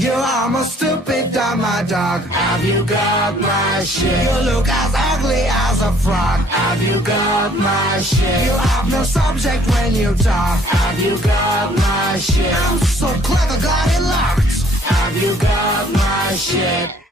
You are my stupid dumb my dog. Have you got my shit? You look as ugly as a frog. Have you got my shit? You have no subject when you talk. Have you got my shit? I'm so clever, got it locked. Have you got my shit?